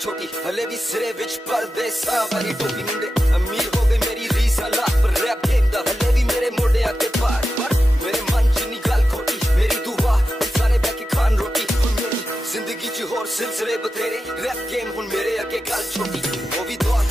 ਛੋਟੀ, ਹਲੇ ਵੀ ਸਿਰੇ ਵਿੱਚ ਪਰਦੇ ਸਾ ਵਾਲੀ ਟੋਪੀ ਮੁੰਡੇ, ਅਮੀਰ ਹੋ ਗਏ ਮੇਰੀ ਰੀਸ ਅਲਾ ਪਰ ਰੈਪ ਗੇਮ ਦਾ ਹਲੇ ਵੀ ਮੇਰੇ ਮੋਢਿਆਂ ਤੇ ਪਾਰ ਪਰ ਮੇਰੇ ਮਨ ਚ ਨਹੀਂ ਗੱਲ ਖੋਟੀ, ਮੇਰੀ ਦੁਆ ਸਾਰੇ ਬੈ ਕੇ ਖਾਣ ਰੋਟੀ, ਹੁਣ ਮੇਰੀ ਜ਼ਿੰਦਗੀ ਚ ਹੋਰ ਸਿਲਸਿਲੇ ਬਥੇਰੇ ਰੈਪ ਗੇਮ ਹੁਣ ਮੇਰੇ ਅੱਗੇ ਗੱਲ ਛੋਟੀ, ਉਹ ਵੀ ਦੌਰ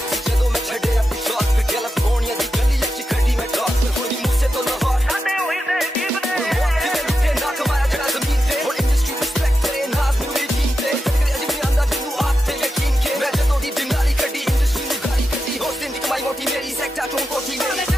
mieli sekta członkowski mieli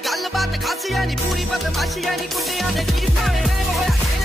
ਗੱਲਬਾਤ ਖਾਸੀਆਂ ਨਹੀਂ ਪੂਰੀ ਬਦਮਾਸ਼ੀਆਂ ਨਹੀਂ ਕੁੱਟਿਆਂ ਦੇ ਕੀ ਭਾਵੇਂ ਮੈਂ ਹੋਇਆ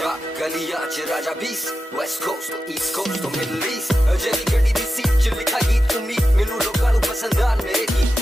ਸ਼ਾਹ ਗਲੀਆਂ ਚ ਰਾਜਾ ਬੀਸ ਵੈਸਟ ਕੋਸਟ ਤੋਂ ਈਸਟ ਕੋਸਟ ਤੋਂ ਮਿਡਲ ਈਸਟ ਅਜੇਲੀ ਗੱਡੀ ਦੀ ਸੀਟ ਚ ਲਿਖਾ ਗੀਤ ਉਮੀਦ ਮੈਨੂੰ ਲੋਕਾਂ ਨੂੰ ਪਸੰਦ ਆਣ ਮੇਰੇ ਗੀਤ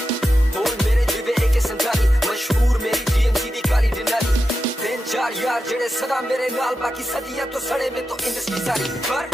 ਬੋਲ ਮੇਰੇ ਜਿਵੇਂ ਇੱਕ ਸੰਤਾਲੀ ਮਸ਼ਹੂਰ ਮੇਰੀ ਟੀਐਮਸੀ ਦੀ ਕਾਲੀ ਡਿਨਾਲੀ ਤਿੰਨ ਚਾਰ ਯਾਰ ਜਿਹੜੇ ਸਦਾ ਮੇਰੇ ਨਾਲ, ਬਾਕੀ ਸਦੀਆਂ ਤੋਂ ਸੜੇ ਮੇ ਤੋਂ ਇੰਡਸਟਰੀ ਸਾਰੀ। ਪਰ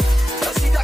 ਅਸੀਂ ਤਾਂ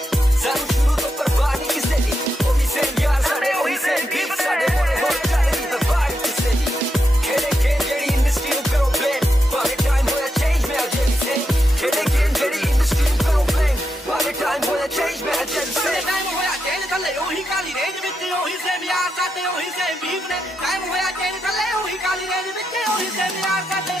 ਤੇ ਉਹੀ ਸੇਮ ਵੀਪ ਨੇ। ਕਾਇਮ ਹੋਇਆ ਚੇਨ ਥੱਲੇ ਉਹੀ ਕਾਲੀ ਰੇਂਜ ਵਿੱਚ, ਉਹੀ ਸੇਮ ਯਾਰ ਸਾਡੇ